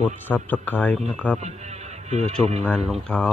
กดซับสไคร b e นะครับ เพื่อชมงานรองเท้า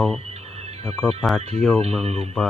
แล้วก็พาเที่ยวเมืองดูไบ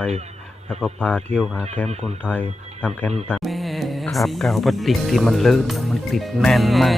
แล้วก็พาเที่ยวหาแคมป์คนไทยตามแคมป์ต่างๆคราบกาวพลาสติกที่มันเลอะน่ะมันติดแน่นมาก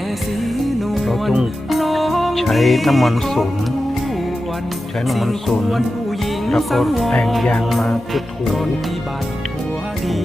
เราต้องใช้น้ำมันสูนใช้น้ำมันสูนแล้วก็แต่งยางมาเพื่อถูถู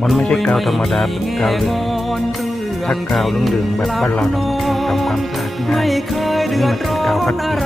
มันไม่ใช่กาวธรรมดาเป็นกาวเหลือง ถ้ากาวเหลืองๆแบบบ้านเราเนี่ยมันทำความสะอาดง่ายอันนี้มันเป็นกาวพลาสติก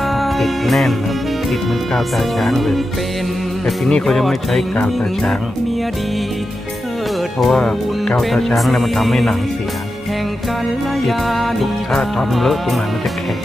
ติดแน่นนะครับติดเหมือนกาวตาช้างเลย แต่ที่นี่เขาจะไม่ใช้กาวตาช้าง เพราะว่ากาวตาช้างเนี่ยมันทำให้หนังเสียติดทุกถ้าทำเลอะตรงไหนมันจะแข็ง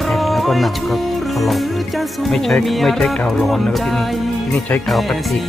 แข็งแล้วก็หนังก็ถลอกเลยไม่ใช้ไม่ใช้กาวร้อนนะครับที่นี่ที่นี่ใช้กาวพลาสติก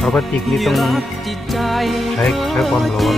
กาวพลาสติกนี่ต้องใช้ใช้ความร้อน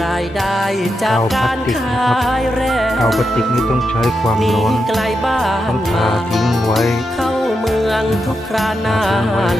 รายได้จากการขายแร่กาวพลาสติกนี่ต้องใช้ความหนีร้อนไกลบ้าต้อนงทามาทิ้งไว้ เข้าเมืองทุกคราหน้า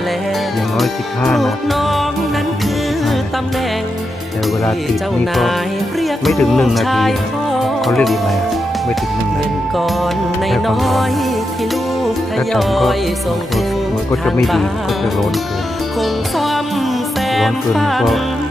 แลอย่างน้อย15ลูนากทีน้องนั้นคือตำแหน่งแต่เวลาติดเจ้านี่ก็นายเรียกไม่ถึงหนึ่งนาทีชายนะคอเขาเรียกยังไงอะไม่ถึงหนึ่งนาเงินทีก่อนในน้อยที่ลูกทถ้ายอทำก็ยส่งถึงมันก็จะไม่ดีมันก็จะร้อนเกินคงซ่อมแซมร้อนเกินฝัก็นที่ก็พ่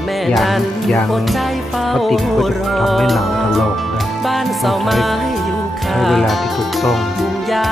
อแม่ยางนั้นยางอดใจเฝ้าพลาสติกก็จะทำให้หนังถลอกได้บ้านเสาไม้อยู่ข้าใช้เวลาที่ถูกต้องทุ่งหญ้า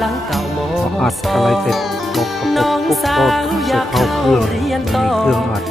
หลังเก่ามอพออัดสออะไรเสร็จปุ๊บน้องปุ๊บสาก็วอจะยากเข้าเข้าเครื่องเรียนมันต่อมีเครื่องอัด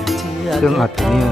เครื่องอัดตัวเนี้ย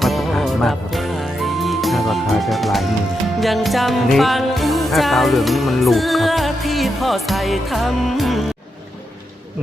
มาตรฐานมากครับถ้าราคาจะหลายหมื่นยังจอันนี้ำฟังถ้ากาวเหลืองนี่มันหลุดครับเสื้อที่พ่อใส่ท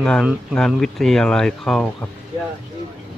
งานงานวิทยาลัยเข้าครับ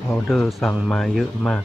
ออเดอร์สั่งมาเยอะมาก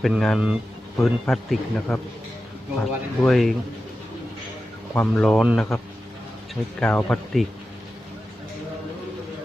เป็นงานพื้นพลาสติกนะครับอัดด้วยความร้อนนะครับ ใช้กาวพลาสติก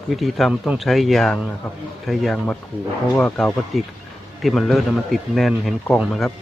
วิธีทำต้องใช้ยางนะครับ ใช้ยางมาถูเพราะว่ากาวพลาสติกที่มันเลอะน่ะมันติดแน่นเห็นกล่องไหมครับ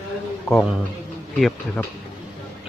กล่องเพียบเลยครับ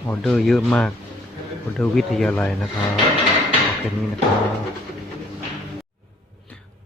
ออเดอร์เยอะมากออเดอร์วิทยาลัยนะครับเอาแค่นี้นะครับ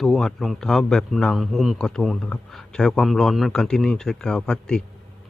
ตูอัดรองเท้าแบบหนังหุ้มกระทงนะครับ ใช้ความร้อนเหมือนกันที่นี่ใช้กาวพลาสติก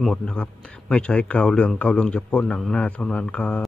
หมดนะครับ ไม่ใช้กาวเหลืองกาวเหลืองจะโปะหนังหน้าเท่านั้นครับ